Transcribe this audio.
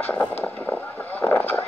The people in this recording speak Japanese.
ハハハハ!